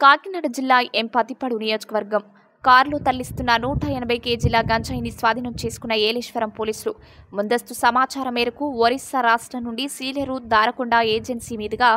కాకినాడ జిల్లా ఎం పతిపాడు నియోజకవర్గం. కారులో తరలిస్తున్న నూట ఎనభై కేజీల గంజాయిని స్వాధీనం చేసుకున్న ఏలేశ్వరం పోలీసులు. ముందస్తు సమాచారం మేరకు ఒరిస్సా రాష్ట్రం నుండి సీలేరు దారకొండ ఏజెన్సీ మీదుగా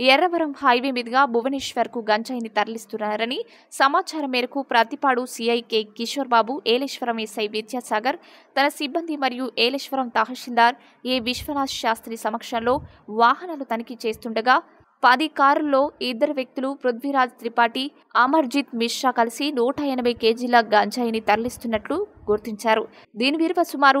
ఎర్రవరం హైవే మీదుగా భువనేశ్వర్కు గంజాయిని తరలిస్తున్నారని సమాచారం మేరకు ప్రతిపాడు సీఐకే కిషోర్ బాబు ఏలేశ్వరం ఎస్ఐ విద్యాసాగర్ తన సిబ్బంది మరియు ఏలేశ్వరం తహసీల్దార్ ఏ విశ్వనాథ్ శాస్త్రి సమక్షంలో వాహనాలు తనిఖీ చేస్తుండగా పది కారుల్లో ఇద్దరు వ్యక్తులు పృథ్వీరాజ్ త్రిపాఠి అమర్జిత్ మిశ్రా కలిసి నూట ఎనభై కేజీల గంజాయిని తరలిస్తున్నట్లు గుర్తించారు. దీని విలువ సుమారు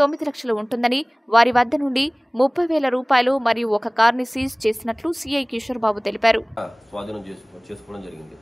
తొమ్మిది లక్షలు ఉంటుందని వారి వద్ద నుండి ముప్పై వేల రూపాయలు మరియు ఒక కార్ని సీజ్ చేసినట్లు సీఐ కిషోర్ బాబు తెలిపారు. స్వాధీనం చేసుకోవడం జరిగింది.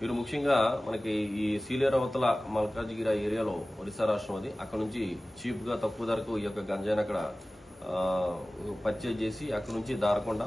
వీరు ముఖ్యంగా మనకి ఈ సీలేరవతల మల్కాజిగిర ఏరియాలో ఒరిస్సా రాష్ట్రం అది. అక్కడ నుంచి చీప్గా తక్కువ ధరకు ఈ యొక్క గంజాయిని అక్కడ పర్చేజ్ చేసి అక్కడ నుంచి దారకుండా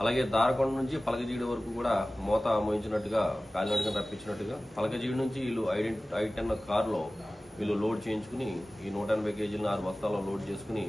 అలాగే దారకొండ నుంచి పలకజీడి వరకు కూడా మోత మోయించినట్టుగా కాలినట్టుగా రప్పించినట్టుగా పలకజీడి నుంచి వీళ్ళు ఐడెంటి ఐ టెన్ కారులో వీళ్ళు లోడ్ చేయించుకుని ఈ నూట ఎనభై కేజీలను ఆరు బస్తాల్లో లోడ్ చేసుకుని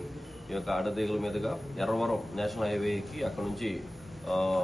ఈ యొక్క అడదేగుల మీదుగా ఎర్రవరం నేషనల్ హైవేకి అక్కడ నుంచి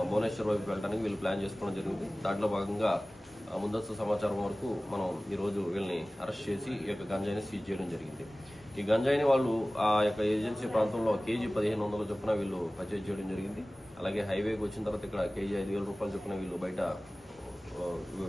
భువనేశ్వర్ వైపు వెళ్ళడానికి వీళ్ళు ప్లాన్ చేసుకోవడం జరిగింది. దాంట్లో భాగంగా ముందస్తు సమాచారం వరకు మనం ఈరోజు వీళ్ళని అరెస్ట్ చేసి ఈ యొక్క గంజాయిని సీజ్ చేయడం జరిగింది. ఈ గంజాయిని వాళ్ళు ఆ యొక్క ఏజెన్సీ ప్రాంతంలో కేజీ పదిహేను వందల చొప్పున వీళ్ళు పర్చేజ్ చేయడం జరిగింది. అలాగే హైవేకి వచ్చిన తర్వాత ఇక్కడ కేజీ ఐదు వేల రూపాయల చొప్పున వీళ్ళు బయట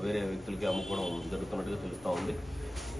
వేరే వ్యక్తులకి అమ్ముకోవడం జరుగుతున్నట్టుగా తెలుస్తూ ఉంది.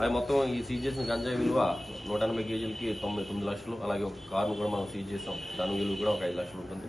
అది మొత్తం ఈ సీజ్ చేసిన గంజాయి విలువ నూట ఎనభై కేజీలకి తొంభై తొమ్మిది లక్షలు. అలాగే ఒక కారును కూడా మనం సీజ్ చేసాం. దాని విలువ కూడా ఒక ఐదు లక్షలు ఉంటుంది.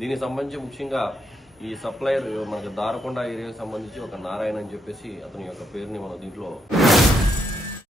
దీనికి సంబంధించి ముఖ్యంగా ఈ సప్లయర్ మనకి దారకొండ ఏరియాకి సంబంధించి ఒక నారాయణ అని చెప్పేసి అతని యొక్క పేరుని మనం దీంట్లో